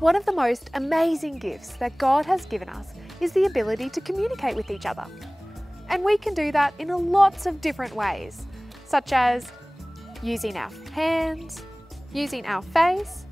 One of the most amazing gifts that God has given us is the ability to communicate with each other. And we can do that in lots of different ways, such as using our hands, using our face,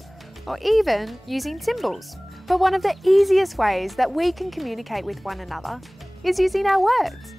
or even using symbols. But one of the easiest ways that we can communicate with one another is using our words,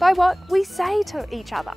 by what we say to each other.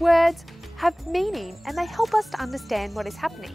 Words have meaning and they help us to understand what is happening.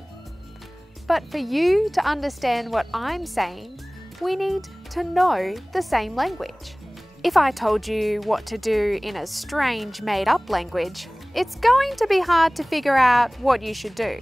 But for you to understand what I'm saying, we need to know the same language. If I told you what to do in a strange made up language, it's going to be hard to figure out what you should do.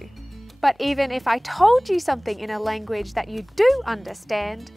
But even if I told you something in a language that you do understand,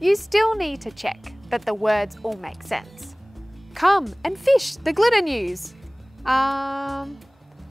you still need to check that the words all make sense. Come and fish the glitter news. Um,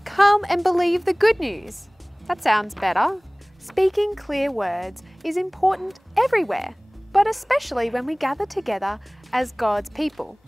come and believe the good news. That sounds better. Speaking clear words is important everywhere, but especially when we gather together as God's people.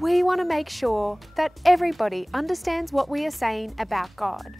We want to make sure that everybody understands what we are saying about God.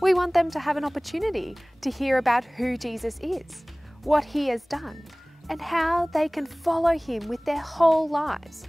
We want them to have an opportunity to hear about who Jesus is, what he has done, and how they can follow him with their whole lives.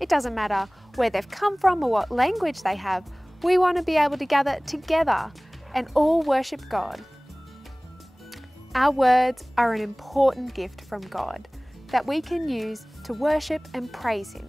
It doesn't matter where they've come from or what language they have, we want to be able to gather together and all worship God. Our words are an important gift from God that we can use to worship and praise Him.